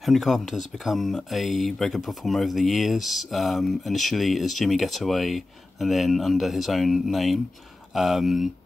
Henry Carpenter has become a regular performer over the years, um, initially as Jimmy Getaway and then under his own name. Um,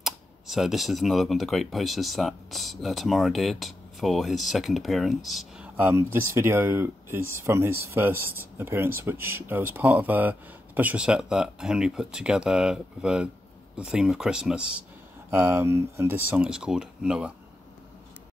so, this is another one of the great posters that uh, Tamara did for his second appearance. Um, this video is from his first appearance, which uh, was part of a special set that Henry put together with a, the theme of Christmas. Um, and this song is called Noah.